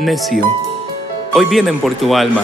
Necio, hoy vienen por tu alma,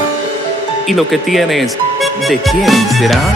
y lo que tienes, ¿de quién será?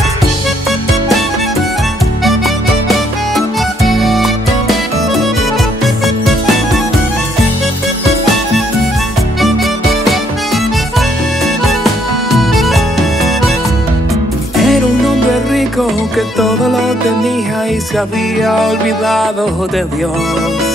Que todo lo tenía y se había olvidado de Dios.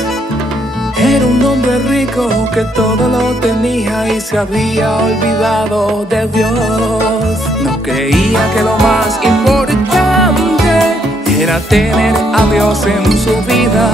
Era un hombre rico que todo lo tenía y se había olvidado de Dios. No creía que lo más importante era tener a Dios en su vida.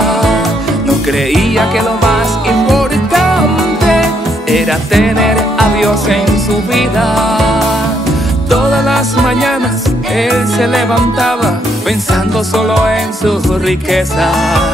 No creía que lo más importante era tener a Dios en su vida. Todas las mañanas él se levantaba pensando solo en sus riquezas.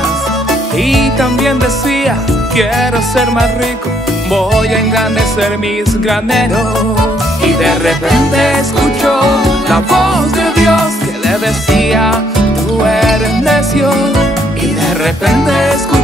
Y también decía, quiero ser más rico, voy a engrandecer mis graneros. Y de repente escuchó la voz de Dios que le decía, tú eres necio. Y de repente escuchó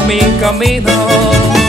mi camino.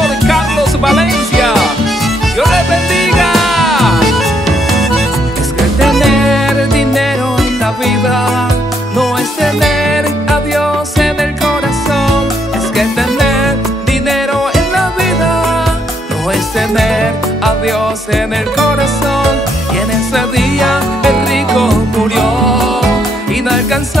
Dios en el corazón. Y en ese día el rico murió y no alcanzó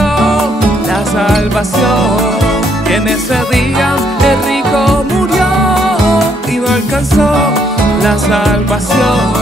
la salvación. Y en ese día el rico murió y no alcanzó la salvación.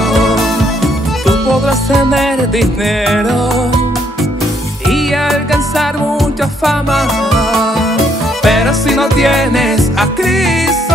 Tú podrás tener dinero y alcanzar mucha fama, pero si no tienes a Cristo,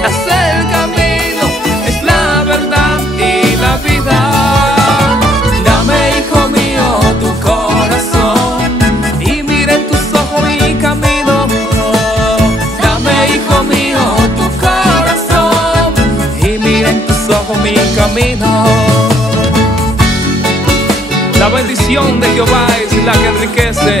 bendición de Jehová es la que enriquece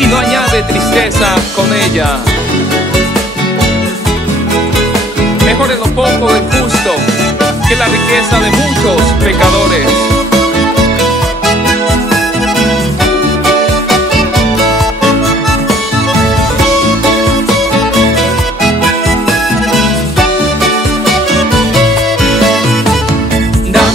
y no añade tristeza con ella. Mejor es lo poco del justo que la riqueza de muchos pecadores.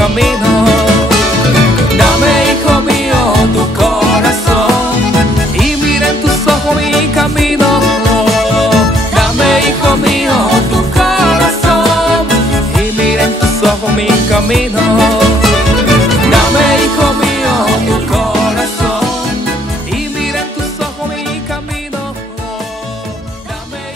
Camino.